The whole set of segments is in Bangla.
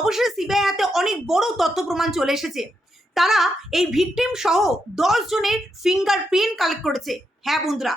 অবশ্যই সিবিআই হাতে অনেক বড় তথ্য প্রমাণ চলে এসেছে। তারা এই ভিকটিম সহ দশ জনের ফিঙ্গার প্রিন্ট কালেক্ট করেছে। হ্যাঁ বন্ধুরা,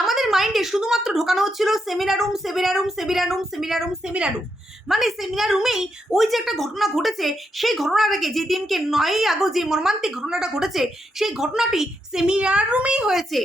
আমাদের মাইন্ডে শুধুমাত্র ঢোকানো হচ্ছিল seminar room seminar room seminar room seminar room seminar room মানে সেমিনার রুমেই ওই যে একটা ঘটনা ঘটেছে, সেই ঘটনাটাকে যেদিনকে নয়ই আগস্ট যে মর্মান্তিক ঘটনাটা ঘটেছে, সেই ঘটনাটি সেমিনার রুমেই হয়েছে।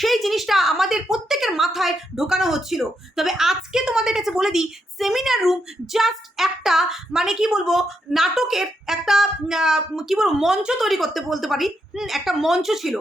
সেই জিনিসটা আমাদের প্রত্যেকের মাথায় ঢোকানো হচ্ছিল। তবে আজকে তোমাদের কাছে বলে দিই সেমিনার রুম জাস্ট একটা মানে কি বলব, নাটকের একটা কি বলব, মঞ্চ তৈরি করতে বলতে পারি। একটা মঞ্চ ছিল।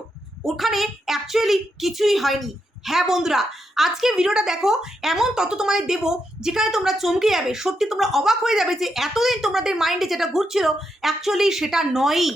ওখানে অ্যাকচুয়ালি কিছুই হয়নি। হ্যাঁ বন্ধুরা, আজকে ভিডিওটা দেখো, এমন তত তোমাদের দেবো, যেখানে তোমরা চমকে যাবে। সত্যি তোমরা অবাক হয়ে যাবে যে এতদিন তোমাদের মাইন্ডে যেটা ঘুরছিল অ্যাকচুয়ালি সেটা নয়ই।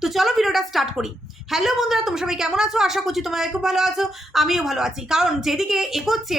তো চলো ভিডিওটা স্টার্ট করি। হ্যালো বন্ধুরা, তোমরা সবাই কেমন আছো? আশা করছি তোমরা খুব ভালো আছো, আমিও ভালো আছি। কারণ যেদিকে এগোচ্ছে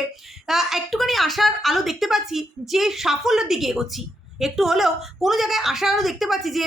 একটুখানি আশার আলো দেখতে পাচ্ছি, যে সাফল্যের দিকে এগোচ্ছি। একটু হলেও কোনো জায়গায় আশার আলো দেখতে পাচ্ছি যে,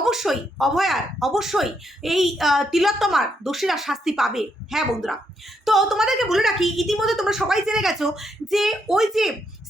অবশ্যই অভয়ার, অবশ্যই এই তিলোত্তমার দোষীরা শাস্তি পাবে। হ্যাঁ বন্ধুরা। তো তোমাদেরকে বলে রাখি, ইতিমধ্যে তোমরা সবাই জেনে গেছো যে, ওই যে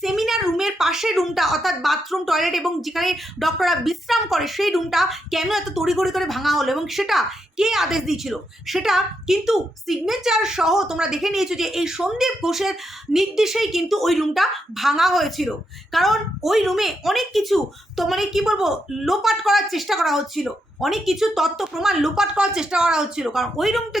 সেমিনার রুমের পাশের রুমটা অর্থাৎ বাথরুম টয়লেট এবং যেখানে ডক্টররা বিশ্রাম করে, সেই রুমটা কেন এত তড়িঘড়ি করে ভাঙা হলো এবং সেটা কে আদেশ দিয়েছিল? সেটা কিন্তু সিগনেচার সহ তোমরা দেখে নিয়েছো যে এই সন্দীপ ঘোষের নির্দেশেই কিন্তু ওই রুমটা ভাঙা হয়েছিল। কারণ ওই রুমে অনেক কিছু তো মানে কি বলব, লোপাট করার চেষ্টা করা হচ্ছিল। অনেক কিছু তথ্য, প্রমাণ লোপাট করার চেষ্টা করা হচ্ছিল। কারণ ওই রুমটা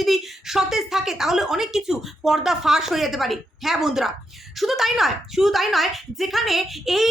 যদি সতেজ থাকে, তাহলে অনেক কিছু পর্দা ফাঁস হয়ে যেতে পারে। হ্যাঁ বন্ধুরা, শুধু তাই নয়, শুধু তাই নয়, যেখানে এই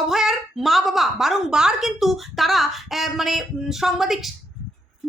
অভয়ার মা বাবা বারংবার কিন্তু তারা মানে সাংবাদিক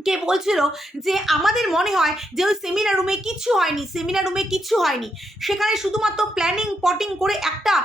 কে বলছিল যে আমাদের মনে হয় যে ওই সেমিনার রুমে কিছু হয়নি সেমিনার রুমে কিছু হয়নি। সেখানে শুধুমাত্র প্ল্যানিং পটিং করে একটা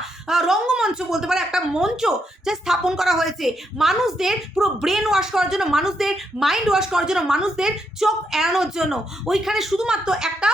রঙ্গমঞ্চ বলতে পারে, একটা মঞ্চ যে স্থাপন করা হয়েছে। মানুষদের পুরো ব্রেন ওয়াশ করার জন্য, মানুষদের মাইন্ড ওয়াশ করার জন্য, মানুষদের চোখ এড়ানোর জন্য। ওইখানে শুধুমাত্র একটা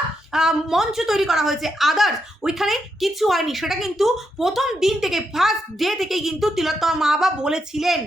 মঞ্চ তৈরি করা হয়েছে। আদার্স ওইখানে কিছু হয়নি। সেটা কিন্তু প্রথম দিন থেকে ফার্স্ট ডে থেকেই কিন্তু তিলোত্তমা মা বাবা বলেছিলেন।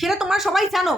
সেটা তোমরা সবাই জানো।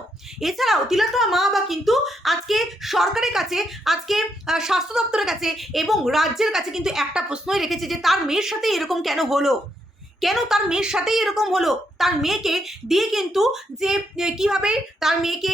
এছাড়াও তিলোত্তমা মা বাবা কিন্তু আজকে সরকারের কাছে, আজকে স্বাস্থ্য দপ্তরের কাছে এবং রাজ্যের কাছে কিন্তু একটা প্রশ্নই রেখেছে যে তার মেয়ের সাথে এরকম কেন হলো? কেন তার মেয়ের সাথেই এরকম হলো? তার মেয়েকে দিয়ে কিন্তু যে কীভাবে তার মেয়েকে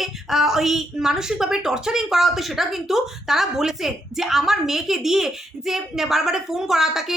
ওই মানসিকভাবে টর্চারিং করা হতো সেটাও কিন্তু তারা বলেছেন যে আমার মেয়েকে দিয়ে যে বারবারে ফোন করা, তাকে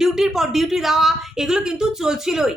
ডিউটির পর ডিউটি দেওয়া, এগুলো কিন্তু চলছিলই।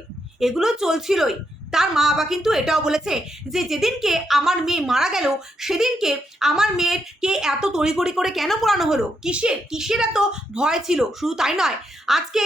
এগুলো চলছিলই। তার মা বাবা কিন্তু এটাও বলেছে যে যেদিনকে আমার মেয়ে মারা গেল, সেদিনকে আমার মেয়েরকে এত তড়িঘড়ি করে কেন পড়ানো হলো? কিসের? কিসের এত ভয় ছিল? শুধু তাই নয়, আজকে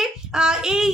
এই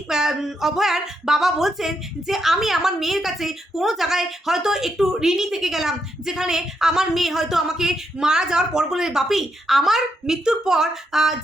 অভয়ার বাবা বলছেন যে আমি আমার মেয়ের কাছে কোনো জায়গায় হয়তো একটু ঋণী থেকে গেলাম, যেখানে আমার মেয়ে হয়তো আমাকে মারা যাওয়ার পর বলে বাপি, আমার মৃত্যুর পর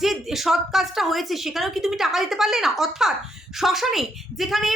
যে সৎ কাজটা হয়েছে, সেখানেও কি তুমি টাকা দিতে পারলে না? অর্থাৎ শ্মশানে, যেখানে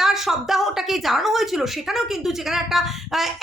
তার সপ্তাহটাকে জানানো হয়েছিল, সেখানেও কিন্তু যেখানে একটা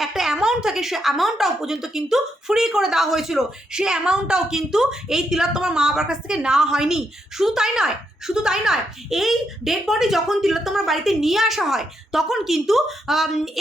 একটা অ্যামাউন্ট থাকে, সে অ্যামাউন্টটাও পর্যন্ত কিন্তু ফ্রি করে দেওয়া হয়েছিল। সে অ্যামাউন্টটাও কিন্তু এই তিলোত্তমার মা বাবার কাছ থেকে না হয়নি। শুধু তাই নয় শুধু তাই নয়, এই ডেড বডি যখন তিলোত্তমার বাড়িতে নিয়ে আসা হয়, তখন কিন্তু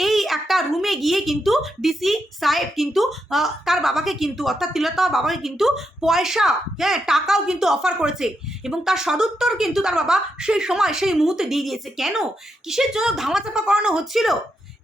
এই একটা রুমে গিয়ে কিন্তু ডিসি সাহেব কিন্তু তার বাবাকে কিন্তু, অর্থাৎ তিলোত্তমার বাবাকে কিন্তু পয়সা হ্যাঁ টাকাও কিন্তু অফার করেছে। এবং তার সদুত্তর কিন্তু তার বাবা সেই সময়, সেই মুহূর্তে দিয়ে দিয়েছে। কেন? কিসের জন্য ধামাচাপা করানো হচ্ছিল?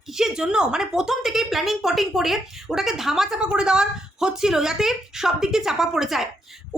কিসের জন্য? মানে প্রথম থেকেই প্ল্যানিং পটিং করে ওটাকে ধামা চাপা করে দেওয়ার হচ্ছিল যাতে সব দিক দিয়ে চাপা পড়ে যায়।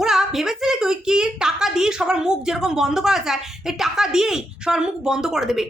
ওরা ভেবেছিল কি কি টাকা দিয়ে সবার মুখ যেরকম বন্ধ করা যায়, এই টাকা দিয়েই সবার মুখ বন্ধ করে দেবে।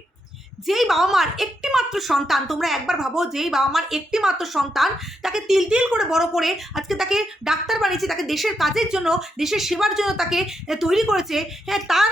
যেই বাবা মার একটি মাত্র সন্তান, তোমরা একবার ভাবো যেই বাবা মার একটি মাত্র সন্তান, তাকে তিল তিল করে বড় করে আজকে তাকে ডাক্তার বানিয়েছে, তাকে দেশের কাজের জন্য, দেশের সেবার জন্য তাকে তৈরি করেছে হ্যাঁ তার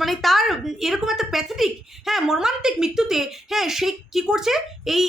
মানে তার এরকম একটা প্যাথেটিক হ্যাঁ মর্মান্তিক মৃত্যুতে হ্যাঁ সে কি করছে? এই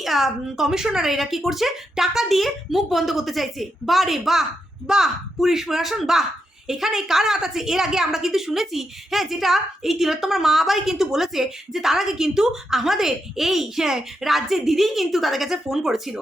কমিশনার এরা কি করছে? টাকা দিয়ে মুখ বন্ধ করতে চাইছে। বাহ রে বাহ বাহ, পুলিশ প্রশাসন, বাহ এখানে কার হাত আছে? এর আগে আমরা কিন্তু শুনেছি হ্যাঁ যেটা এই তিলোত্তমার মা বাবাই কিন্তু বলেছে যে তার আগে কিন্তু আমাদের এই হ্যাঁ রাজ্যের দিদি কিন্তু তাদের কাছে ফোন করেছিল।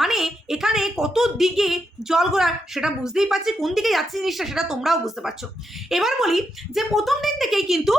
মানে এখানে কত দিকে জল ঘোরার সেটা বুঝতেই পারছি, কোন দিকে যাচ্ছে জিনিসটা সেটা তোমরাও বুঝতে পারছ। এবার বলি যে প্রথম দিন থেকেই কিন্তু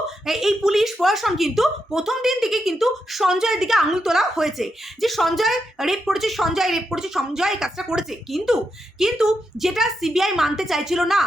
এই পুলিশ প্রশাসন কিন্তু প্রথম দিন থেকে কিন্তু সঞ্জয়ের দিকে আঙুল তোলা হয়েছে। যে সঞ্জয় রেপ করেছে, সঞ্জয় রেপ করেছে, সঞ্জয় এই কাজটা করেছে। কিন্তু কিন্তু যেটা সিবিআই মানতে চাইছিল না,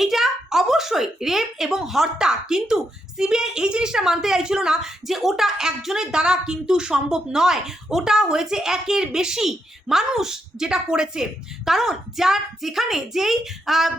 এইটা অবশ্যই রেপ এবং হত্যা কিন্তু সিবিআই এই জিনিসটা মানতে চাইছিল না যে ওটা একজনের দ্বারা কিন্তু সম্ভব নয়। ওটা হয়েছে একের বেশি মানুষ যেটা করেছে। কারণ যার যেখানে যেই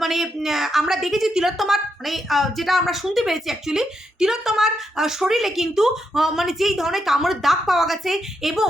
মানে আমরা দেখেছি তিলোত্তমার মানে যেটা আমরা শুনতে পেরেছি অ্যাকচুয়ালি তিলোত্তমার শরীরে কিন্তু মানে যেই ধরনের কামড়ের দাগ পাওয়া গেছে এবং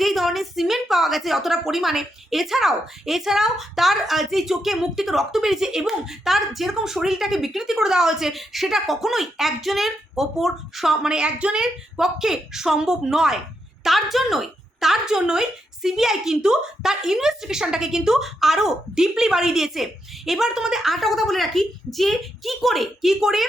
যেই ধরনের সিমেন্ট পাওয়া গেছে অতটা পরিমাণে, এছাড়াও এছাড়াও তার যে চোখে মুখ থেকে রক্ত বেরিয়েছে এবং তার যেরকম শরীরটাকে বিকৃতি করে দেওয়া হয়েছে, সেটা কখনোই একজনের ওপর স- মানে একজনের পক্ষে সম্ভব নয়। তার জন্যই তার জন্যই সিবিআই কিন্তু তার ইনভেস্টিগেশনটাকে কিন্তু আরও ডিপলি বাড়িয়ে দিয়েছে। এবার তোমাদের আরেকটা কথা বলে রাখি যে কি করে কি করে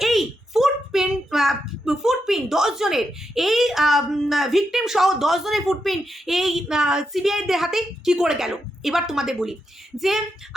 এই ফুড পিন ফুড পিন দশ জনের এই ভিকটিম সহ দশ জনের ফুড এই সিবিআইদের হাতে কি করে গেল? এবার তোমাদের বলি। যে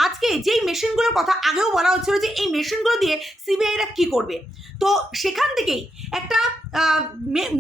আজকে যেই মেশিনগুলোর কথা আগেও বলা হচ্ছিল যে এই মেশিনগুলো দিয়ে সিবিআইরা কি করবে? তো সেখান থেকেই একটা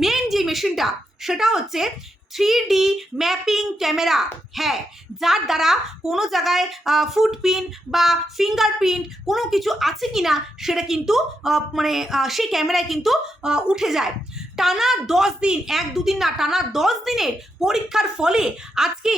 মেন যে মেশিনটা, সেটা হচ্ছে থ্রি ডি ম্যাপিং ক্যামেরা হ্যাঁ যার দ্বারা কোনো জায়গায় ফুটপ্রিন্ট বা ফিঙ্গারপ্রিন্ট কোনো কিছু আছে কি না সেটা কিন্তু মানে সেই ক্যামেরায় কিন্তু উঠে যায়। টানা দশ দিন, এক দুদিন না, টানা দশ দিনের পরীক্ষার ফলে আজকে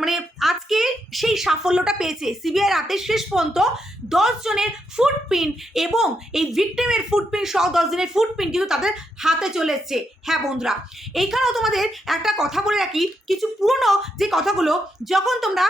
মানে আজকে সেই সাফল্যটা পেয়েছে। সিবিআই রাতের শেষ পর্যন্ত দশ জনের ফুটপ্রিন্ট এবং এই ভিক্টিমের ফুটপ্রিন্ট সহ দশ দিনের ফুটপ্রিন্ট কিন্তু তাদের হাতে চলে এসছে। হ্যাঁ বন্ধুরা, এইখানেও তোমাদের একটা কথা বলে রাখি, কিছু পুরনো যে কথাগুলো, যখন তোমরা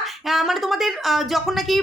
মানে তোমাদের যখন নাকি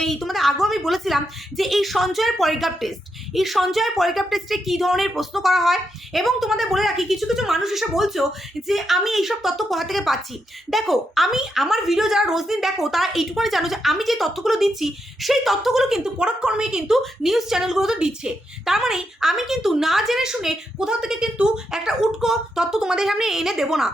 এই তোমাদের আগেও আমি বলেছিলাম যে এই সঞ্চয়ের পলিগ্রাফ টেস্ট এই সঞ্চয়ের পলিগ্রাফ টেস্টে কী ধরনের প্রশ্ন করা হয়? এবং তোমাদের বলে রাখি, কিছু কিছু মানুষ এসে বলছো যে, আমি এইসব তথ্য কোথা থেকে পাচ্ছি? দেখো, আমি, আমার ভিডিও যারা রোজ দিন দেখো, তারা এইটুকুনি জানো যে, আমি যে তথ্যগুলো দিচ্ছি, সেই তথ্যগুলো কিন্তু পরক্ষণমে কিন্তু নিউজ চ্যানেলগুলোতে দিচ্ছে। তার মানে আমি কিন্তু না জেনে শুনে কোথাও থেকে কিন্তু একটা উটকো তথ্য তোমাদের সামনে এনে দেবো না।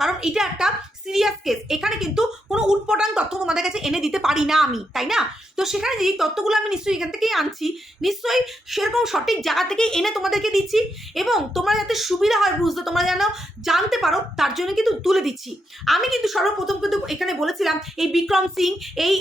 কারণ এটা একটা সিরিয়াস কেস এখানে কিন্তু কোনো উটপটাং তথ্য তোমাদের কাছে এনে দিতে পারি না আমি, তাই না? তো সেখানে যে তথ্যগুলো আমি নিশ্চয়ই এখান থেকেই আনছি, নিশ্চয়ই সেরকম সঠিক জায়গা থেকেই এনে তোমাদেরকে দিচ্ছি এবং তোমরা যাতে সুবিধা হয় বুঝতে, তোমরা যেন জানতে পারো, তার জন্য কিন্তু তুলে দিচ্ছি। আমি কিন্তু সর্বপ্রথম কিন্তু এখানে বলেছিলাম, এই বিক্রম সিং, এই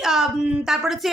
তারপর হচ্ছে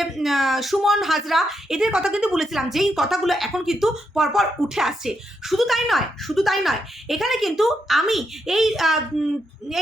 সুমন হাজরা, এদের কথা কিন্তু বলেছিলাম, যেই কথাগুলো এখন কিন্তু পরপর উঠে আসছে। শুধু তাই নয়, শুধু তাই নয়, এখানে কিন্তু আমি এই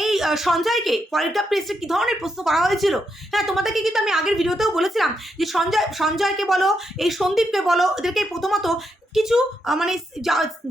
এই সঞ্জয়কে পলিগ্রাফ প্রেসে কী ধরনের প্রশ্ন করা হয়েছিল? হ্যাঁ তোমাদেরকে কিন্তু আমি আগের ভিডিওতেও বলেছিলাম যে সঞ্জয়, সঞ্জয়কে বলো, এই সন্দীপকে বলো, এদেরকে প্রথমত কিছু মানে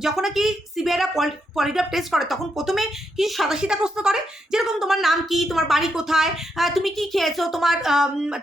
যখন নাকি সিবিআইরা পলিগ্রাফ টেস্ট করে, তখন প্রথমে কিছু সাদাসিধা প্রশ্ন করে? যেরকম তোমার নাম কি, তোমার বাড়ি কোথায় তুমি কি খেয়েছো, তোমার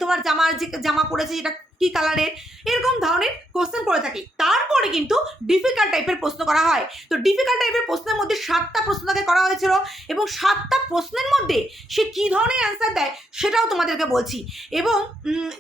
তোমার জামার যে, জামা পড়েছে যেটা কি কালারের এরকম ধরনের কোশ্চেন করে থাকি। তারপরে কিন্তু ডিফিকাল্ট টাইপের প্রশ্ন করা হয়। তো ডিফিকাল্ট টাইপের প্রশ্নের মধ্যে সাতটা প্রশ্ন তাকে করা হয়েছিল এবং সাতটা প্রশ্নের মধ্যে সে কী ধরনের অ্যান্সার দেয় সেটাও তোমাদেরকে বলছি। এবং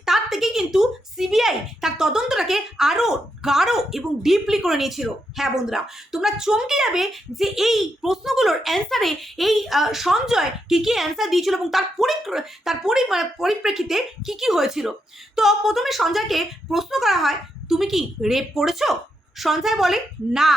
তার থেকে কিন্তু সিবিআই তার তদন্তটাকে আরও গাঢ় এবং ডিপলি করে নিয়েছিল। হ্যাঁ বন্ধুরা, তোমরা চমকে যাবে যে এই প্রশ্নগুলোর অ্যান্সারে এই সঞ্জয় কী কী অ্যান্সার দিয়েছিল এবং তার তার পরি মানে পরিপ্রেক্ষিতে কী কী হয়েছিল। তো প্রথমে সঞ্জয়কে প্রশ্ন করা হয়, তুমি কি রেপ করেছ? সঞ্জয় বলে, না।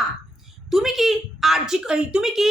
তুমি কি আরজি তুমি কি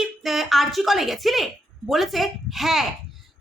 আরজি কলে গেছিলে? বলেছে হ্যাঁ।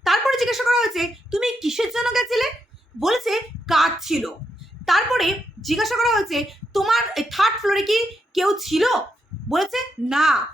তারপরে জিজ্ঞাসা করা হয়েছে, তুমি কিসের জন্য গেছিলে? বলেছে কাজ ছিল তারপরে জিজ্ঞাসা করা হয়েছে, তোমার থার্ড ফ্লোরে কি কেউ ছিল? বলেছে, না।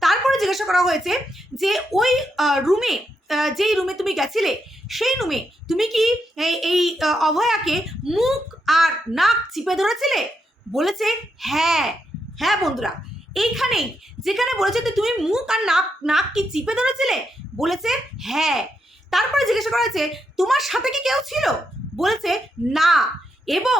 তারপরে জিজ্ঞাসা করা হয়েছে যে, ওই রুমে যেই রুমে তুমি গেছিলে, সেই রুমে তুমি কি এই- অভয়াকে মুখ আর নাক চিপে ধরেছিলে? বলেছে হ্যাঁ। হ্যাঁ বন্ধুরা, এইখানেই, যেখানে বলেছে যে তুমি মুখ আর নাক নাক কি চিপে ধরেছিলে? বলেছে হ্যাঁ। তারপরে জিজ্ঞাসা করা হয়েছে, তোমার সাথে কি কেউ ছিল? বলেছে, না। এবং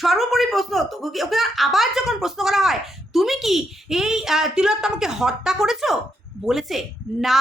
সর্বোপরি প্রশ্ন ওকে আবার যখন প্রশ্ন করা হয়, তুমি কি এই তিলোত্তমাকে হত্যা করেছ? বলেছে, না।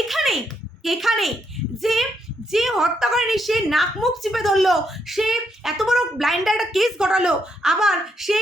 এখানেই এখানেই যে যে হত্যা করেনি, সে নাক মুখ চিপে ধরলো, সে এত বড় ব্লাইন্ডার একটা কেস ঘটালো, আবার সে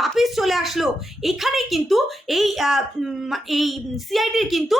বাপিস চলে আসলো। এখানেই কিন্তু এই এই সিআইডির কিন্তু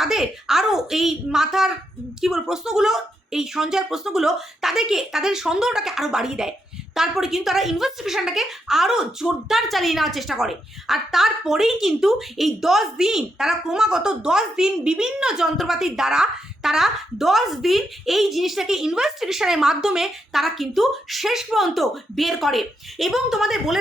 তাদের আরও এই মাথার, কী বল, প্রশ্নগুলো এই সঞ্জয়ের প্রশ্নগুলো তাদেরকে, তাদের সন্দেহটাকে আরও বাড়িয়ে দেয়। তারপরে কিন্তু তারা ইনভেস্টিগেশনটাকে আরও জোরদার চালিয়ে নেওয়ার চেষ্টা করে। আর তারপরেই কিন্তু এই দশ দিন, তারা ক্রমাগত দশ দিন বিভিন্ন যন্ত্রপাতির দ্বারা তারা দশ দিন এই জিনিসটাকে ইনভেস্টিগেশনের মাধ্যমে তারা কিন্তু শেষ পর্যন্ত বের করে। এবং তোমাদের বলে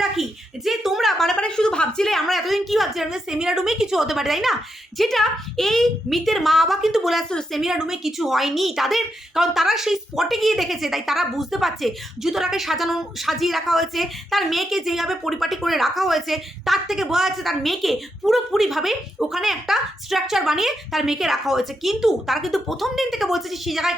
রাখি যে তোমরা বারে বারে শুধু ভাবছিলে, আমরা এতদিন কি ভাবছিলাম যে সেমিনার রুমে কিছু হতে পারে, তাই না? যেটা এই মিতের মা বাবা কিন্তু বলে আসছিল সেমিনার রুমে কিছু হয়নি। তাদের, কারণ তারা সেই স্পটে গিয়ে দেখেছে, তাই তারা বুঝতে পারছে, জুতোটাকে সাজানো, সাজিয়ে রাখা হয়েছে, তার মেয়েকে যেভাবে পরিপাটি করে রাখা হয়েছে, তার থেকে বোঝা যাচ্ছে তার মেয়েকে পুরোপুরিভাবে ওখানে একটা স্ট্রাকচার বানিয়ে তার মেয়েকে রাখা হয়েছে। কিন্তু তারা কিন্তু প্রথম দিন থেকে বলছে যে সেই জায়গায়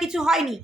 কিছু হয়নি।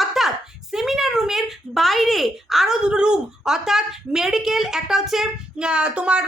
অর্থাৎ সেমিনার রুমের বাইরে আরও দুটো রুম অর্থাৎ মেডিকেল একটা হচ্ছে তোমার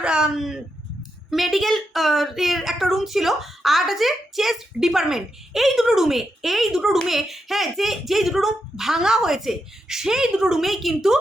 মেডিকেল এর একটা রুম ছিল আর হচ্ছে চেস্ট ডিপার্টমেন্ট এই দুটো রুমে এই দুটো রুমে হ্যাঁ যে, যেই দুটো রুম ভাঙা হয়েছে, সেই দুটো রুমেই কিন্তু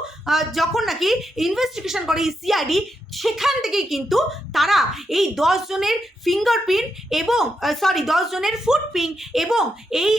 যখন নাকি ইনভেস্টিগেশন করে সিআইডি সেখান থেকেই কিন্তু তারা এই জনের ফিঙ্গারপ্রিন্ট এবং সরি জনের ফুটপ্রিন্ট এবং এই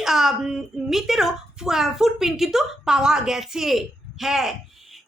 মৃতেরও ফুটপ্রিন্ট কিন্তু পাওয়া গেছে। হ্যাঁ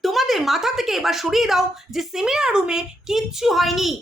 তোমাদের মাথা থেকে এবার সরিয়ে দাও যে সেমিনার রুমে কিচ্ছু হয়নি।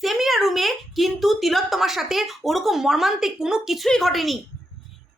সেমিনার রুমে কিন্তু তিলোত্তমার সাথে ওরকম মর্মান্তিক কোনো কিছুই ঘটেনি।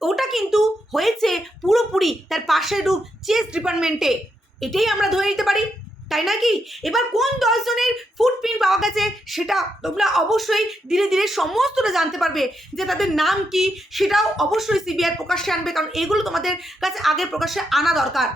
ওটা কিন্তু হয়েছে পুরোপুরি তার পাশের রূপ চেস ডিপার্টমেন্টে এটাই আমরা ধরে নিতে পারি, তাই নাকি এবার কোন দশজনের ফুটপ্রিন্ট পাওয়া গেছে সেটা তোমরা অবশ্যই ধীরে ধীরে সমস্তটা জানতে পারবে যে তাদের নাম কি, সেটাও অবশ্যই সিবিআই প্রকাশ্যে আনবে, কারণ এগুলো তোমাদের কাছে আগে প্রকাশ্যে আনা দরকার।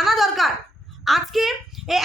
আনা দরকার। আজকে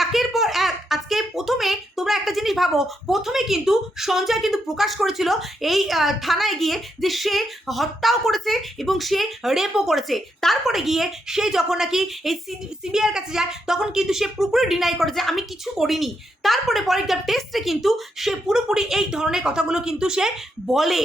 একের পর এক, আজকে প্রথমে তোমরা একটা জিনিস ভাবো, প্রথমে কিন্তু সঞ্জয় কিন্তু প্রকাশ করেছিল এই থানায় গিয়ে যে সে হত্যাও করেছে এবং সে রেপও করেছে। তারপরে গিয়ে সে যখন নাকি এই সিবিআইয়ের কাছে যায়, তখন কিন্তু সে পুরোপুরি ডিনাই করে যে আমি কিছু করিনি। তারপরে পরীক্ষার টেস্টে কিন্তু সে পুরোপুরি এই ধরনের কথাগুলো কিন্তু সে বলে।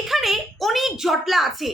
এখানে অনেক জটলা আছে।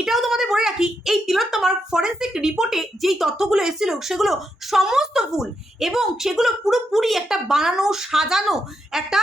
এটাও তোমাদের বলে রাখি, এই তিলোত্তমার ফরেন্সিক রিপোর্টে যেই তথ্যগুলো এসেছিল, সেগুলো সমস্ত ভুল এবং সেগুলো পুরোপুরি একটা বানানো, সাজানো একটা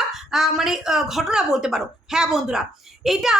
মানে ঘটনা বলতে পারো। হ্যাঁ বন্ধুরা এটা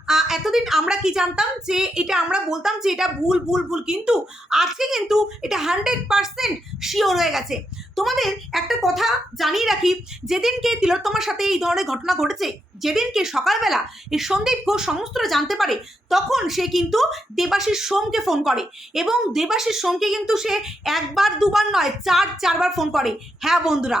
এতদিন আমরা কি জানতাম যে এটা আমরা বলতাম যে এটা ভুল ভুল ভুল, কিন্তু আজকে কিন্তু এটা হান্ড্রেড পারসেন্ট শিওর হয়ে গেছে। তোমাদের একটা কথা জানিয়ে রাখি, যেদিনকে তিলোত্তমার সাথে এই ধরনের ঘটনা ঘটেছে, যেদিনকে সকালবেলা এই সন্দীপ ঘোষ সমস্তটা জানতে পারে, তখন সে কিন্তু দেবাশিস সোমকে ফোন করে এবং দেবাশিস সোমকে কিন্তু সে একবার, দুবার নয়, চার, চারবার ফোন করে। হ্যাঁ বন্ধুরা,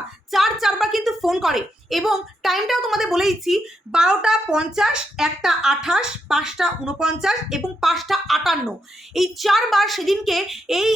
চার, চারবার কিন্তু ফোন করে। এবং টাইমটাও তোমাদের বলে দিচ্ছি, বারোটা পঞ্চাশ, একটা আঠাশ, পাঁচটা উনপঞ্চাশ এবং পাঁচটা আটান্ন। এই চারবার সেদিনকে এই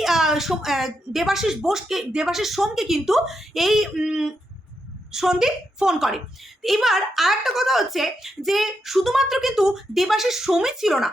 দেবাশিস বোসকে, দেবাশিস সোমকে কিন্তু এই সন্দীপ ফোন করে। এবার আর একটা কথা হচ্ছে যে, শুধুমাত্র কিন্তু দেবাশিস সোমই ছিল না।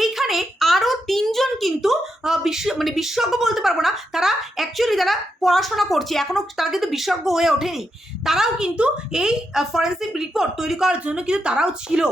এইখানে আরও তিনজন কিন্তু বিশ্ব মানে বিশেষজ্ঞ বলতে পারব না, তারা অ্যাকচুয়ালি তারা পড়াশোনা করছে। এখনও তারা কিন্তু বিশেষজ্ঞ হয়ে ওঠেনি। তারাও কিন্তু এই ফরেন্সিক রিপোর্ট তৈরি করার জন্য কিন্তু তারাও ছিল।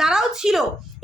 তারাও ছিল।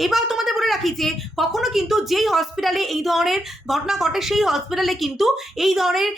এবার তোমাদের বলে রাখি যে, কখনো কিন্তু যেই হসপিটালে এই ধরনের ঘটনা ঘটে, সেই হসপিটালে কিন্তু এই ধরনের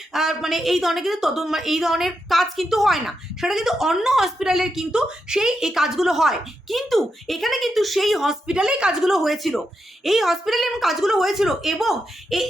মানে এই ধরনের কিন্তু তদ এই ধরনের কাজ কিন্তু হয় না। সেটা কিন্তু অন্য হসপিটালের কিন্তু সেই এই কাজগুলো হয়। কিন্তু এখানে কিন্তু সেই হসপিটালেই কাজগুলো হয়েছিল। এই হসপিটালে কাজগুলো হয়েছিল এবং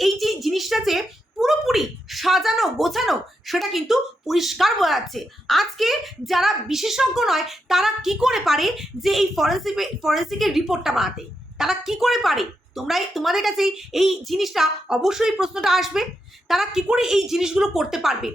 এই যে জিনিসটা যে পুরোপুরি সাজানো, গোছানো, সেটা কিন্তু পরিষ্কার বোঝা যাচ্ছে। আজকে যারা বিশেষজ্ঞ নয়, তারা কি করে পারে যে এই ফরেন্সিক ফরেন্সিকের রিপোর্টটা বানাতে? তারা কি করে পারে? তোমরাই, তোমাদের কাছে এই জিনিসটা অবশ্যই প্রশ্নটা আসবে। তারা কি করে এই জিনিসগুলো করতে পারবে?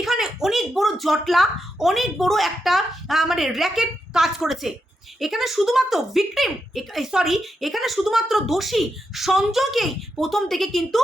এখানে অনেক বড় জটলা, অনেক বড় একটা মানে র্যাকেট কাজ করেছে। এখানে শুধুমাত্র বিক্রিম সরি এখানে শুধুমাত্র দোষী, সংযোগেই প্রথম থেকে কিন্তু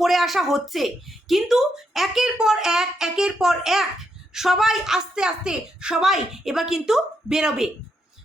করে আসা হচ্ছে। কিন্তু একের পর এক, একের পর এক, সবাই আস্তে আস্তে সবাই এবার কিন্তু বেরোবে।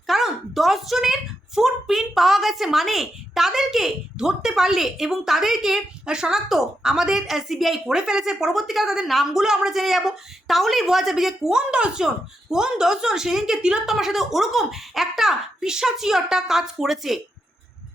কারণ দশজনের ফুটপ্রিন্ট পাওয়া গেছে মানে তাদেরকে ধরতে পারলে এবং তাদেরকে শনাক্ত আমাদের সিবিআই করে ফেলেছে। পরবর্তীকালে তাদের নামগুলো আমরা জেনে যাব। তাহলেই বোঝা যাবে যে কোন দশজন কোন দশজন সেদিনকে তিলোত্তমার সাথে ওরকম একটা পিসাচি একটা কাজ করেছে।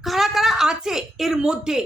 কারা কারা আছে এর মধ্যে?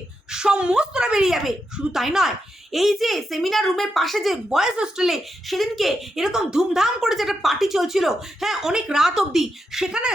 সমস্তটা বেরিয়ে যাবে। শুধু তাই নয় এই যে সেমিনার রুমের পাশে যে বয়েজ হোস্টেলে সেদিনকে এরকম ধুমধাম করে যে একটা পার্টি চলছিল হ্যাঁ অনেক রাত অবধি। সেখানে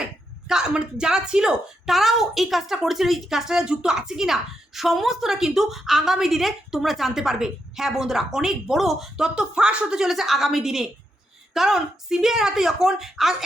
মানে যারা ছিল, তারাও এই কাজটা করেছিল, এই কাজটা যুক্ত আছে কি না সমস্তটা কিন্তু আগামী দিনে তোমরা জানতে পারবে। হ্যাঁ বন্ধুরা, অনেক বড় তত্ত্ব ফাঁস হতে চলেছে আগামী দিনে। কারণ সিবিআইয়ের হাতে যখন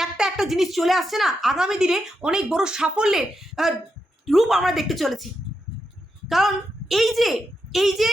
একটা একটা জিনিস চলে আসছে না, আগামী দিনে অনেক বড় সাফল্যের রূপ আমরা দেখতে চলেছি। কারণ এই যে এই যে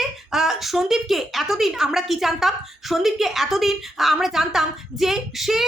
সন্দীপকে এতদিন আমরা কি জানতাম? সন্দীপকে এতদিন আমরা জানতাম যে সে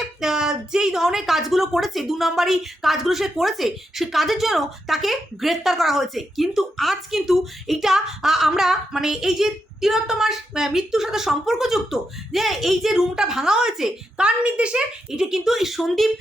যেই ধরনের কাজগুলো করেছে দু নম্বরই কাজগুলো সে করেছে সে কাজের জন্য তাকে গ্রেপ্তার করা হয়েছে। কিন্তু আজ কিন্তু এটা আমরা মানে এই যে তিলোত্তমার আহ, মৃত্যুর সাথে সম্পর্কযুক্ত যে এই যে রুমটা ভাঙা হয়েছে কার নির্দেশে? এটা কিন্তু এই সন্দীপ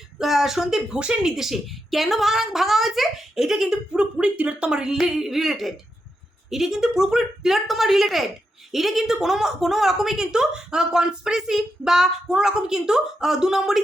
সন্দীপ ঘোষের নির্দেশে। কেন ভাঙা ভাঙা হয়েছে? এটা কিন্তু পুরোপুরি তিলোত্তমা রিলেটেড। এটা কিন্তু পুরোপুরি তিলোত্তমা রিলেটেড এটা কিন্তু কোনো কোনো রকমই কিন্তু কনস্পিরেসি বা কোনো রকম কিন্তু দু নম্বরই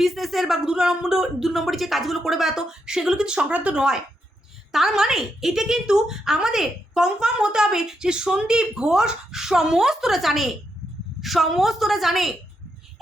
বিজনেসের বা দু নম্বর দু নম্বরই যে কাজগুলো করে বেড়াতো সেগুলো কিন্তু সংক্রান্ত নয়। তার মানে এটা কিন্তু আমাদের কনফার্ম হতে হবে যে সন্দীপ ঘোষ সমস্তটা জানে। সমস্তটা জানে।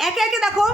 একে একে দেখো,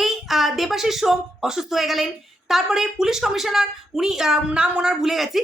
এই দেবাশিস সোম অসুস্থ হয়ে গেলেন। তারপরে পুলিশ কমিশনার, উনি নাম ওনার ভুলে গেছি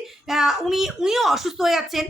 উনি, উনিও অসুস্থ হয়ে যাচ্ছেন।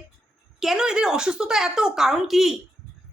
কেন এদের অসুস্থতা এত? কারণ কি?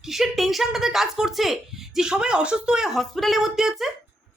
কিসের টেনশন তাদের কাজ করছে? যে সবাই অসুস্থ হয়ে হসপিটালে ভর্তি হচ্ছে?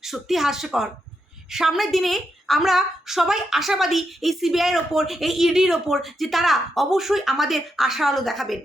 সত্যি হাস্যকর। সামনের দিনে আমরা সবাই আশাবাদী এই সিবিআইয়ের ওপর, এই ইডির ওপর যে তারা অবশ্যই আমাদের আশা আলো দেখাবেন।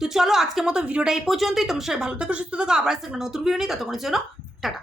তো চলো আজকের মতো ভিডিওটা এই পর্যন্তই। তোমার সবাই ভালো থাকো, সুস্থ থাকো। আবার নতুন ভিডিও নিয়ে। ততক্ষণের জন্য টাটা।